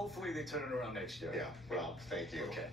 hopefully they turn it around next year. Yeah, well, thank you. Okay.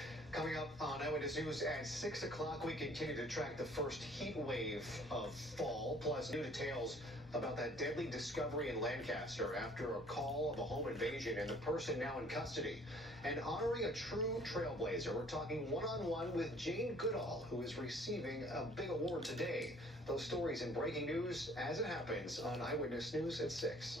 Coming up on Eyewitness News at 6 o'clock, we continue to track the first heat wave of fall, plus new details about that deadly discovery in Lancaster after a call of a home invasion and the person now in custody. And honoring a true trailblazer, we're talking one-on-one with Jane Goodall, who is receiving a big award today. Those stories and breaking news as it happens on Eyewitness News at 6.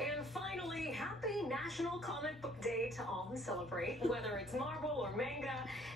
And finally, happy National Comic Book Day to all who celebrate, whether it's Marvel or manga.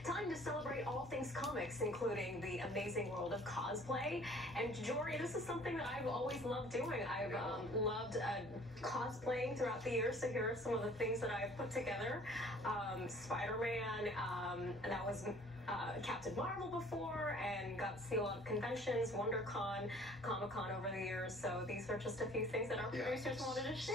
Time to celebrate all things comics, including the amazing world of cosplay. And Jory, this is something that I've always loved doing. I've um, loved uh, cosplaying throughout the years, so here are some of the things that I've put together. Um, Spider-Man, um, that was uh, Captain Marvel before and got to see a lot of conventions, WonderCon, Comic Con over the years. So these are just a few things that our Yeah. producers wanted to share.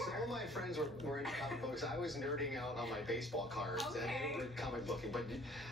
Some of my friends were, were into comic books. I was nerding out on my baseball cards and Okay. they were comic booking, but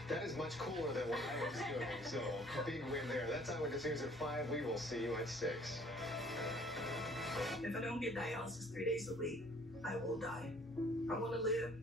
that is much cooler than what I was doing. So, big win there. That's Eyewitness News at 5. We will see you at 6. If I don't get dialysis three days a week, I will die. I want to live.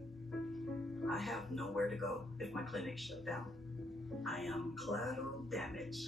I have nowhere to go if my clinic shut down. I am collateral damage.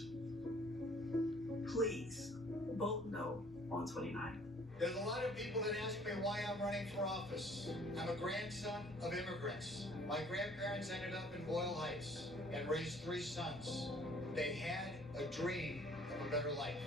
Please vote no on 29. There's a lot of people that ask me why I'm running for office. I'm a grandson of immigrants. My grandparents ended up in Boyle Heights and raised three sons. They had a dream of a better life.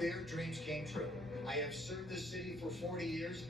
Their dreams came true. I have served the city for 40 years,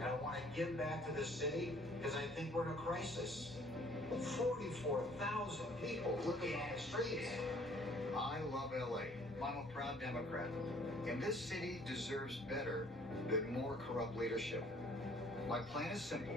and I want to give back to the city because I think we're in a crisis. 44,000 people living on the streets. I love LA. I'm a proud Democrat. And this city deserves better than more corrupt leadership. My plan is simple.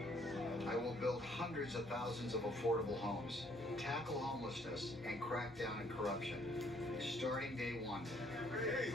I will build hundreds of thousands of affordable homes, tackle homelessness, and crack down on corruption. Starting day one. Hey,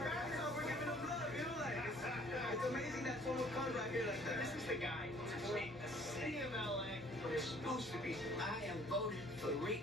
we're giving them love, you know, like, it's, it's amazing that someone comes right here like that. This is the guy to make the city of LA what it's supposed to be. I am voted for Rick.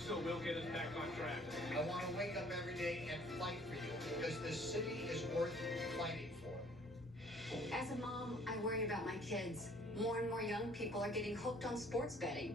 Rick Caruso will get us back on track. I want to wake up every day and fight for you because this city is worth fighting for. As a mom, I worry about my kids. More and more young people are getting hooked on sports betting.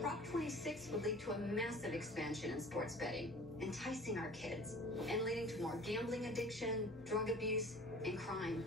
Prop 26 would lead to a massive expansion in sports betting, enticing our kids and leading to more gambling addiction, drug abuse, and crime.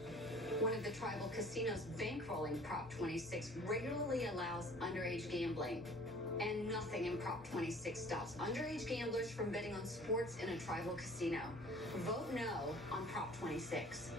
One of the tribal casinos bankrolling Prop 26 regularly allows underage gambling. And nothing in Prop 26 stops underage gamblers from betting on sports in a tribal casino. Vote no on Prop 26.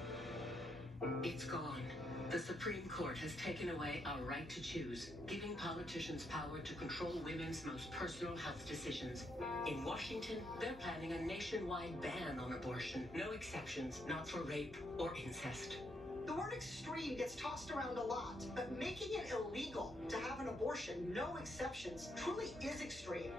It's gone. The Supreme Court has taken away our right to choose, giving politicians power to control women's most personal health decisions. In Washington, they're planning a nationwide ban on abortion. No exceptions, not for rape or incest. The word extreme gets tossed around a lot, but making it illegal to have an abortion, no exceptions, truly is extreme.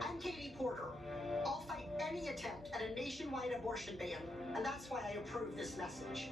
I'm Katie Porter. I'll fight any attempt at a nationwide abortion ban, and that's why I approve this message.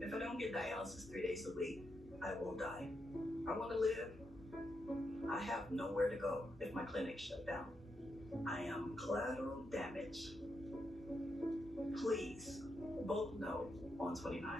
If I don't get dialysis three days a week, I will die. I want to live. I have nowhere to go if my clinic shut down. I am collateral damage. Please, both know 129.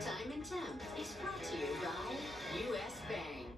Time and Temp is brought to you by U.S. Bank.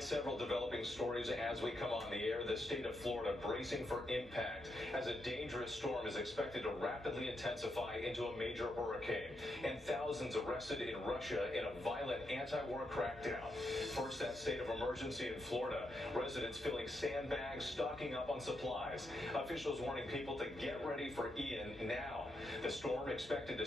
Tonight, several developing stories as we come on the air. The state of Florida bracing for impact as a dangerous storm is expected to rapidly intensify into a major hurricane. And thousands arrested in Russia in a violent anti-war crackdown. First, that state of emergency in Florida. Residents filling sandbags, stocking up on supplies. Officials warning people to get ready for Ian now. The storm expected to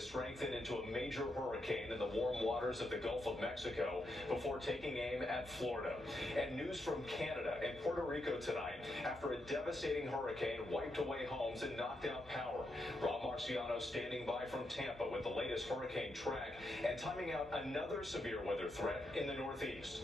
strengthen into a major hurricane in the warm waters of the Gulf of Mexico before taking aim at Florida. And news from Canada and Puerto Rico tonight after a devastating hurricane wiped away homes and knocked out power. Rob Marciano standing by from Tampa with the latest hurricane track and timing out another severe weather threat in the Northeast.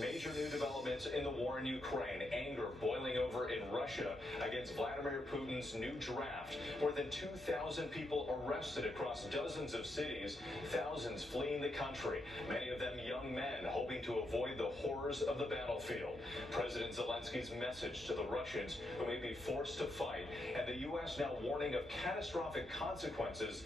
Major new developments in the war in Ukraine. Anger boiling over in Russia against Vladimir Putin's new draft. More than 2,000 people arrested across dozens of cities, thousands fleeing the country, many of them young men hoping to avoid the horrors of the battlefield. President Zelensky's message to the Russians who may be forced to fight, and the U.S. now warning of catastrophic consequences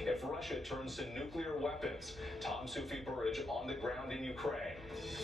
if Russia turns to nuclear weapons. Tom Soufi Burridge on the ground in Ukraine.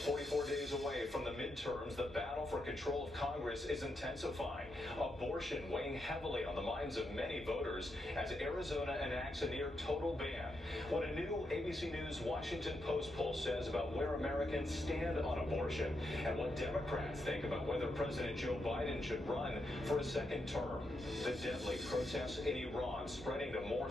44 days away from the midterms, the battle for control of Congress is intensifying. Abortion weighing heavily on the minds of many voters as Arizona enacts a near total ban. What a new ABC News Washington Post poll says about where Americans stand on abortion and what Democrats think about whether President Joe Biden should run for a second term. The deadly protests in Iran spreading to more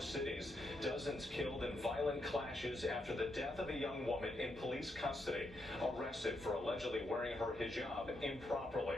cities, dozens killed in violent clashes after the death of a young woman in police custody, arrested for allegedly wearing her hijab improperly.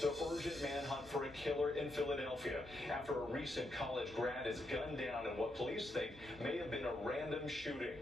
The urgent manhunt for a killer in Philadelphia after a recent college grad is gunned down in what police think may have been a random shooting.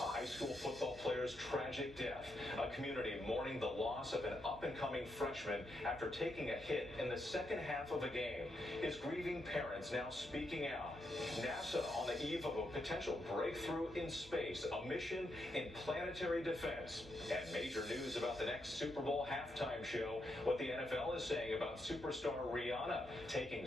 A high school football player's tragic death. A community mourning the loss of an up-and-coming freshman after taking a hit in the second half of a game. His grieving parents now speaking out. NASA on the eve of a potential breakthrough in space, a mission in planetary defense. And major news about the next Super Bowl halftime show, what the NFL is saying about superstar Rihanna taking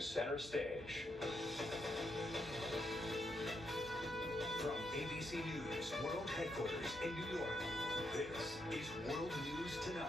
center stage. News World Headquarters in New York, this is World News Tonight.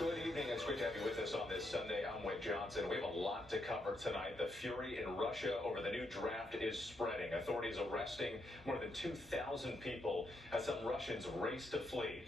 Good evening. It's great to have you with us on this Sunday. I'm Whit Johnson. We have a lot to cover tonight. The fury in Russia over the new draft is spreading. Authorities arresting more than 2,000 people as some Russians race to flee.